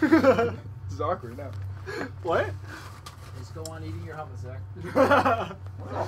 this is awkward now. what? Just go on eating your hummus, Zach.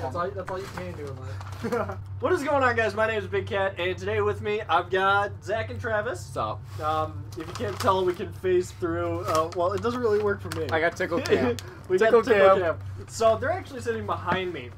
That's all, that's all you can do in life. is going on, guys? My name is bigKAT, and today with me I've got Zach and Travis. What's up? Um, if you can't tell, we can phase through. Uh, well, it doesn't really work for me. I got tickle cam. we Tickle got tickle cam. cam. So they're actually sitting behind me,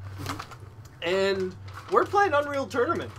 and we're playing Unreal Tournament.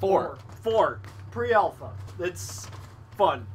Four. Four. Pre-alpha. It's fun.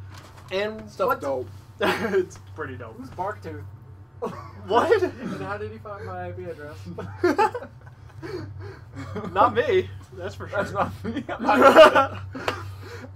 And Stuff what- dope. it's pretty dope. Who's Barktooth? What? and how did he find my IP address? not me. That's for sure. That's not me. Not-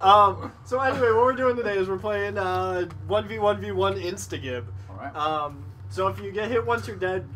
um, so anyway, what we're doing today is we're playing uh, 1v1v1 Instagib. Alright. Um, so if you get hit once, you're dead.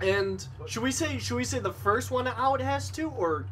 And should we say should we say the first one out has to, or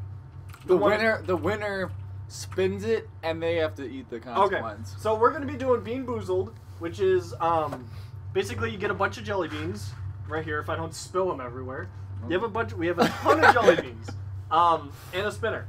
the one- winner, the winner spins it, and they have to eat the Okay. So we're gonna be doing Bean Boozled, which is um, basically you get a bunch of jelly beans right here. If I don't spill them everywhere, you have a bunch. We have a ton of jelly beans, um, and a spinner.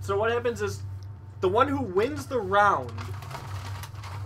So what happens is, the one who wins the round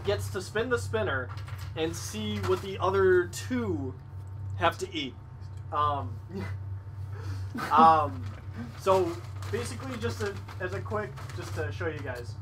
gets to spin the spinner and see what the other two have to eat. Um, um, so basically, just to, as a quick, just to show you guys,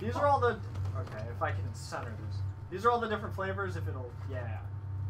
these are all the. Okay, if I can center these. These are all the different flavors. If it'll, yeah.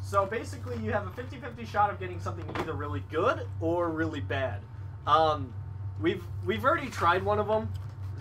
So basically, you have a 50-50 shot of getting something either really good or really bad. Um, we've we've already tried one of them.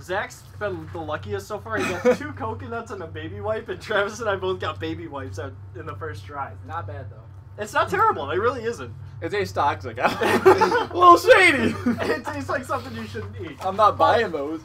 Zach's been the luckiest so far. He got two coconuts and a baby wipe, and Travis and I both got baby wipes out in the first try. Not bad though. It's not terrible. It really isn't. It tastes toxic. a little shady. it tastes like something you shouldn't eat. I'm not buying those.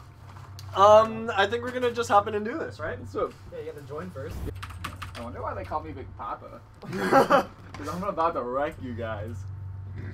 Um, I think we're gonna just hop in and do this, right? So, Yeah, you gotta join first. I wonder why they call me Big Papa. Because I'm about to wreck you guys.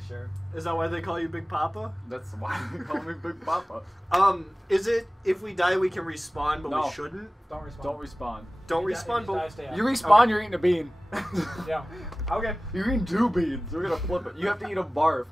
Sure. Is that why they call you Big Papa? That's why they call me Big Papa. Um, is it if we die we can respawn, but No. we shouldn't? Don't respond. Don't respawn. Don't If you die- respawn, if you die, but stay out. You respawn, Okay. you're eating a bean. Yeah. okay. You're eating two beans. We're gonna flip it. You have to eat a barf.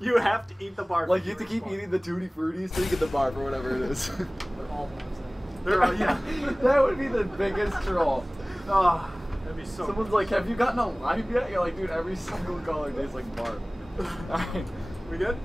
you have to eat the bar. Like you have to keep eating the tutti fruities till you get the barf or whatever it is. But all of them, They're, all- yeah. that would be the biggest troll. Oh, that'd be so. Someone's like, "Have you gotten a live yet?" You're like, "Dude, every single color tastes like barf." Alright, we good?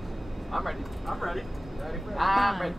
I'm ready. I'm ready. Ready for it? I'm ready.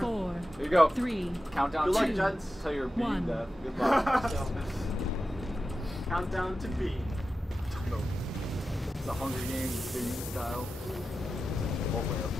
four, Here you go. three, Countdown. Good luck, to- gents. Till your bean One. death. Good luck. So, Countdown to B. it's a Hunger Games bean style. Oh, well.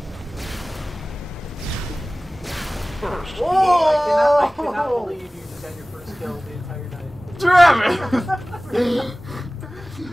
First. I cannot, I cannot believe you just had your first kill the entire night. Travis!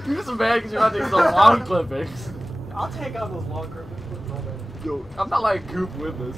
You're just mad because you're not taking some lawn clippings. I'll take out those long curves. All day. Yo, I'm not like Coop with this.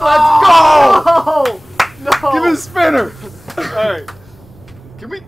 Let's Oh! No! go! Give me a spinner! Alright. Can we?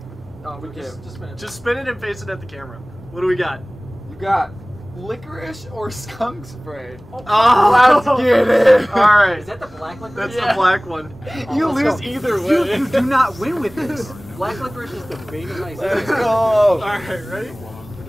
Oh, we Just, can't. just a minute. Just spin it and face it at the camera. What do we got? You got licorice or skunk spray? Oh! Ah, let's oh. get it! Alright. Is that the black licorice? That's Yeah. the black one. You let's lose go. either You, way. you do not win with this. Black licorice is the bane of my Let's existence. go! Alright, ready?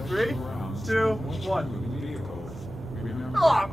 Three, two, one. Oh.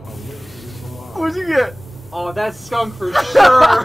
What'd you get? Oh, that's skunk for sure.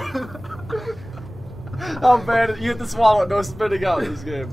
How bad You have to swallow it, no spitting out in this game.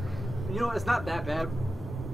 you know, it's not that bad.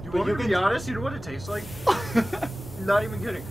You But want you to can- be honest? You know what it tastes like? Not even kidding.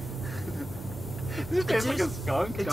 This tastes like a skunk. it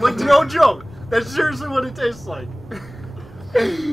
Like, no joke. That's seriously what it tastes like.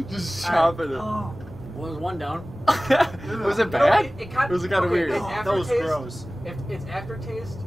Just chopping it. Oh. Well, there's one down. Was it You know, bad? it, it kind Or was it kinda weird? Its Oh, that was gross. If its aftertaste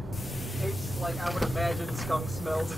tastes like I would imagine skunk smells.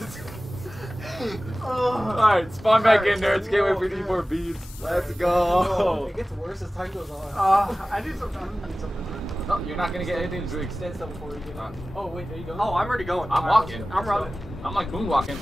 Oh. Alright, spawn back Alright, in there. It's gateway no, for dude. more beads. Let's go. it gets worse as time goes on. Uh, I need some. I need something. No, you're not gonna get anything to drink. Stand still before you get Uh, Oh wait, there you go. Oh, I'm already going. I'm walking. I'm running. I'm like moonwalking.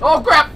Oh crap!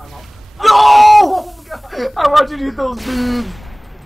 I'm out. No! Oh, God. I want you to eat those beans.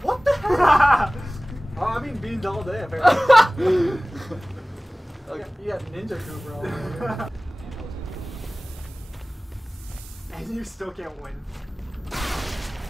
What the heck? oh, I mean beans all day apparently. You got- you got Ninja Cooper all day. And you still can't win.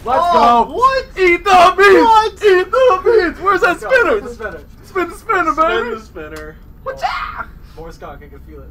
Let's Oh, go. what? Eat the beans. Eat the beans. Where's that spinner? Get the spinner. Spin the spinner, Spin the spinner. What's that? More skunk, I can feel it.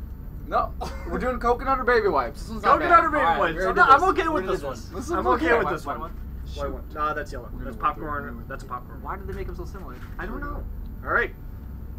No, we're doing coconut or baby wipes. This one's not Coconut bad. or baby Alright, wipes? we I'm, not, I'm okay with already this one. this. This is I'm okay. okay with this one. one? White one. Nah, that's yellow. That's popcorn. That's popcorn. Why did they make them so similar? I don't know. All right.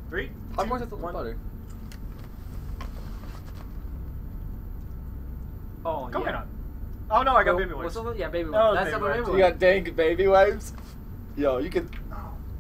Three. Popcorn's two, at the one. butter. Oh, Coconut. Oh no, I got baby what's wipes. the- Yeah, baby Oh, wipes. That's baby the baby wipes. You got dank baby wipes. Yo, you can.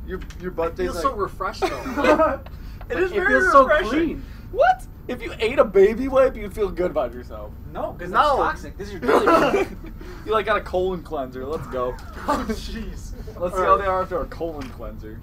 Your your butt It feels tastes so like. refreshed though. it is it very feels so refreshing. clean. What? If you ate a baby wipe, you'd feel good about yourself. No, because No. that's toxic. This is your daily. you like got a colon cleanser. Let's go. Oh jeez. Let's see All how they are after a colon cleanser.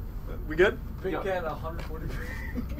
We good? Big Yo. cat 140.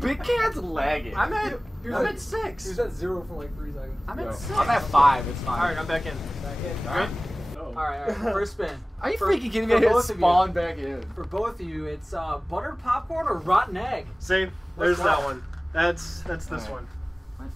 bigKAT's lagging. I'm at. He was I'm at- at six. He was at zero for like three seconds. I'm Yo, at six. I'm at five. It's fine. All right, I'm back in. Back in. All right. All right, all right. First spin. Are you For- freaking kidding for me? I hit both of you. back in. For both of you, it's uh, butter popcorn or rotten egg. See, What's there's that that? one. That's that's this All one. right.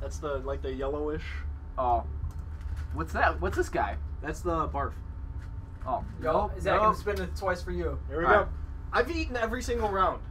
That's the like the yellowish. Oh. What's that? What's this guy? That's the barf. Oh. Yo, nope, Zach, nope. I'm spinning it twice for you. Here we All go. right. I've eaten every single round.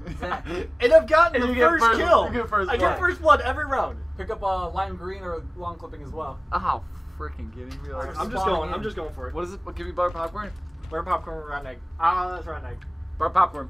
And I've gotten And the you get first first- kill. you get first I blood. get first blood every round. pick up a lime green or a lawn clipping as well. Oh, freaking kidding me. Like, I'm just spawning going. in. I'm just going for it. what is it? What give you butter popcorn? Butter popcorn, rotten egg. Ah, that's rotten egg. Butter popcorn.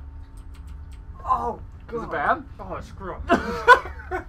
Oh, Is it bad? Oh, screw up.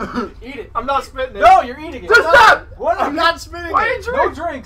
Eat it. I'm not spitting it. No, you're eating it. Just stop! What? I'm not spitting Why it. didn't you No drink?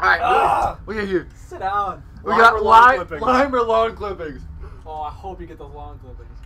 Drinks. Alright, Ah! look at here. Sit down. We Lime got or long lime, clippings? lime or lawn clippings. Oh, I hope you get those lawn clippings.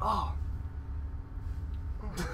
Oh.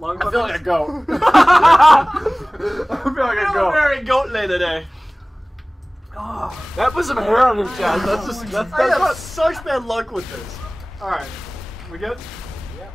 Long I feel like a goat. I I feel like a I'm goat. very goatly today. Oh, That was some hair on his chest. That's just that's, I that's have such bad luck with this. All right, we good?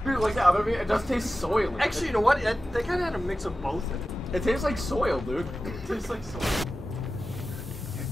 Dude. Like that, I mean, it does taste soily. Actually, you know what? It, they kind of had a mix of both in it. it tastes like soil, dude. It tastes like soil.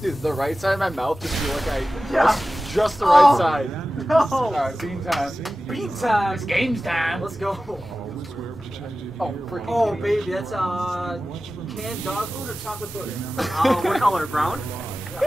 Dude, the right side of my mouth just feel like I Yeah. just, just the Oh. right side. No. Alright, bean time. bean time. It's games time. Let's go. Oh, freaking Oh, kidding me. baby, that's uh, canned dog food or chocolate pudding? Uh, what color? Brown?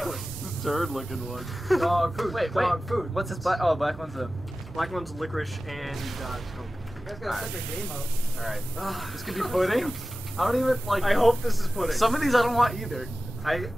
Third looking one. Dog food. Wait, wait. food. What's this black? Oh, black one's a. Black one's licorice and uh, You guys gotta set the game up. Alright. Coke. This could be pudding. I don't even like. I hope this is pudding. Some of these I don't want either. I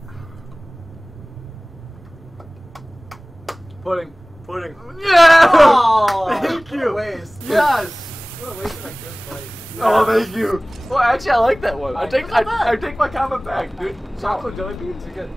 Pudding. pudding. Yeah! Oh, Thank you. Waste. Yes! What a waste of a good bite. Oh, thank you. Well, actually, I like that one. I Oh, take not. I, I take my comment back, dude. Chocolate jelly beans are good.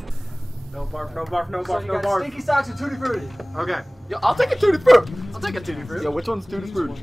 No barf, no barf, no So barf, you no got barf. stinky socks and tutti frutti. Okay. Yo, I'll take a tutti frutti. I'll take a tutti frutti. Yo, which one's tutti frutti?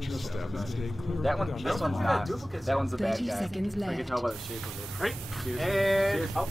That one. This Those one's ones not. That one's the bad 30 guy. seconds I can left. tell by the shape of it. Ready? Cheers. And Cheers. oh,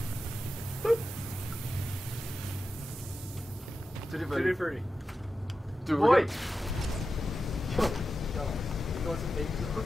Tutti tutti frutti. frutti. Dude, Boy. we're. Yo, you want some baby food?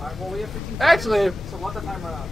Alright, well, we have 15 seconds. Actually, So let the timer out.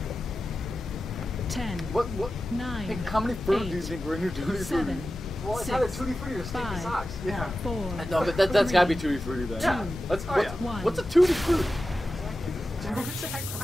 10, what what? 9, Hey, how many fruit do you eight, think we're in your tutti frutti? 7, Well, it's Six, either tutti frutti or stinky five, socks. Yeah. 4, No, but that, that's gotta be tutti frutti then. Yeah. Let's, Oh, what's, yeah. One. what's a tutti frutti?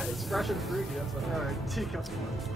It's fresh and fruity, that's what I Alright, teacups.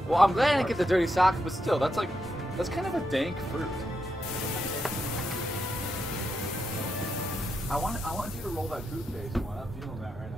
Well, I'm glad I didn't get the dirty socks, but still, that's like, that's kind of a dank fruit. I want, I want you to roll that toothpaste one. I'm feeling that right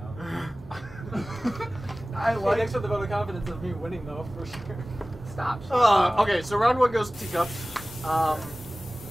now. I Hey, like. thanks for the vote of confidence of me winning, though, for sure. Stop. Uh, okay, so round one goes to teacups. Um,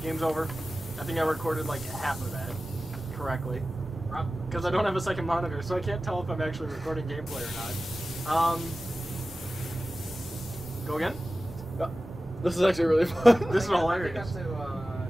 game's over. I think I recorded like half of that correctly. Because I don't have a second monitor, so I can't tell if I'm actually recording gameplay or not. Um, go again? This is actually really fun. This is I think I- hilarious. I think I have to, uh,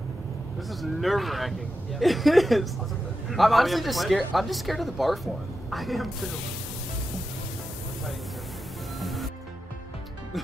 This is nerve wracking. yeah. it is. I'll take that. I'm Oh, honestly have just scared. I'm just scared of the barf one. I am too.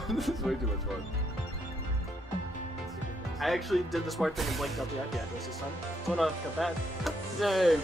This is way too much fun. I actually did the smart thing and blanked out the IP address this time. So no, got that. Yay.